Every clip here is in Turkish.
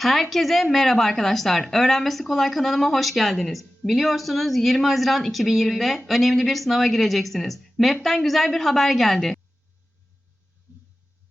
Herkese merhaba arkadaşlar. Öğrenmesi kolay kanalıma hoş geldiniz. Biliyorsunuz 20 Haziran 2020'de önemli bir sınava gireceksiniz. MEP'ten güzel bir haber geldi.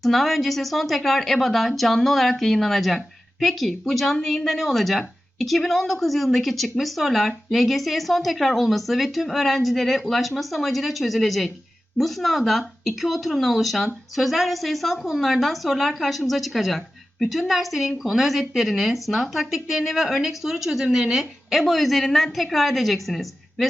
Sınav öncesi son tekrar EBA'da canlı olarak yayınlanacak. Peki bu canlı yayında ne olacak? 2019 yılındaki çıkmış sorular LGS'ye son tekrar olması ve tüm öğrencilere ulaşması amacıyla çözülecek. Bu sınavda iki oturumdan oluşan sözel ve sayısal konulardan sorular karşımıza çıkacak. Bütün derslerin konu özetlerini, sınav taktiklerini ve örnek soru çözümlerini EBA üzerinden tekrar edeceksiniz ve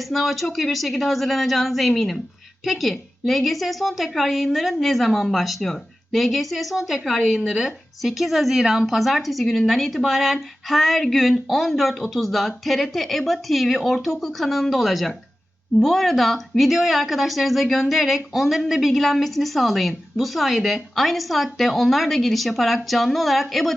sınava çok iyi bir şekilde hazırlanacağınıza eminim. Peki LGS son tekrar yayınları ne zaman başlıyor? LGS son tekrar yayınları 8 Haziran pazartesi gününden itibaren her gün 14.30'da TRT EBA TV ortaokul kanalında olacak. Bu arada videoyu arkadaşlarınıza göndererek onların da bilgilenmesini sağlayın. Bu sayede aynı saatte onlar da giriş yaparak canlı olarak EBA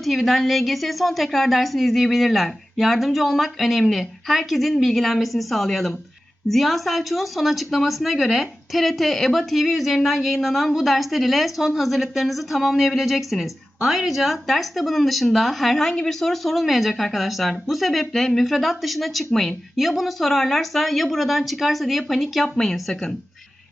TV'den LGS son tekrar dersini izleyebilirler. Yardımcı olmak önemli. Herkesin bilgilenmesini sağlayalım. Ziya Selçuk'un son açıklamasına göre TRT EBA TV üzerinden yayınlanan bu dersler ile son hazırlıklarınızı tamamlayabileceksiniz. Ayrıca ders kitabının dışında herhangi bir soru sorulmayacak arkadaşlar. Bu sebeple müfredat dışına çıkmayın. Ya bunu sorarlarsa ya buradan çıkarsa diye panik yapmayın sakın.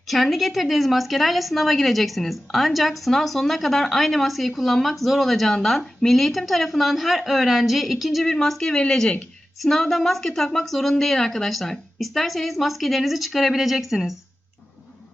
Kendi getirdiğiniz maskelerle sınava gireceksiniz. Ancak sınav sonuna kadar aynı maskeyi kullanmak zor olacağından Milli Eğitim tarafından her öğrenciye ikinci bir maske verilecek. Sınavda maske takmak zorunda değil arkadaşlar. İsterseniz maskelerinizi çıkarabileceksiniz.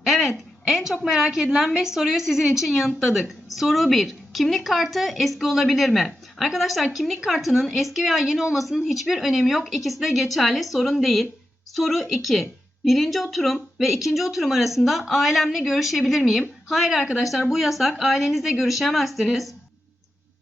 Evet, en çok merak edilen 5 soruyu sizin için yanıtladık. Soru 1. Kimlik kartı eski olabilir mi? Arkadaşlar kimlik kartının eski veya yeni olmasının hiçbir önemi yok. İkisi de geçerli sorun değil. Soru 2. Birinci oturum ve ikinci oturum arasında ailemle görüşebilir miyim? Hayır arkadaşlar bu yasak. Ailenizle görüşemezsiniz.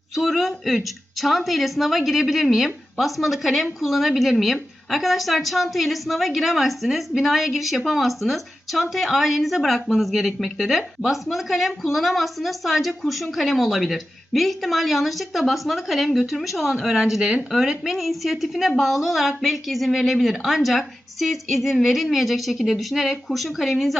Soru 3. Çanta ile sınava girebilir miyim? Basmalı kalem kullanabilir miyim? Arkadaşlar çanta ile sınava giremezsiniz. Binaya giriş yapamazsınız. Çantayı ailenize bırakmanız gerekmektedir. Basmalı kalem kullanamazsınız. Sadece kurşun kalem olabilir. Bir ihtimal yanlışlıkla basmalı kalem götürmüş olan öğrencilerin öğretmenin inisiyatifine bağlı olarak belki izin verilebilir. Ancak siz izin verilmeyecek şekilde düşünerek kurşun kaleminizi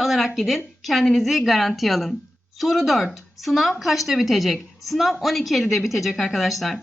alarak gidin. Kendinizi garantiye alın. Soru 4. Sınav kaçta bitecek? Sınav 12.50'de bitecek arkadaşlar.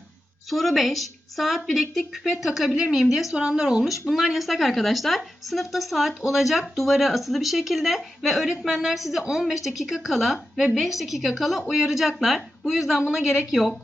Soru 5. Saat bileklik küpe takabilir miyim diye soranlar olmuş. Bunlar yasak arkadaşlar. Sınıfta saat olacak duvara asılı bir şekilde ve öğretmenler size 15 dakika kala ve 5 dakika kala uyaracaklar. Bu yüzden buna gerek yok.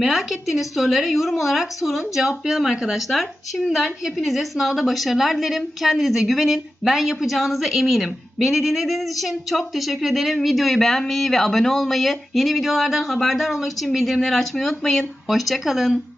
Merak ettiğiniz soruları yorum olarak sorun cevaplayalım arkadaşlar. Şimdiden hepinize sınavda başarılar dilerim. Kendinize güvenin. Ben yapacağınıza eminim. Beni dinlediğiniz için çok teşekkür ederim. Videoyu beğenmeyi ve abone olmayı, yeni videolardan haberdar olmak için bildirimleri açmayı unutmayın. Hoşçakalın.